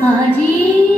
Haji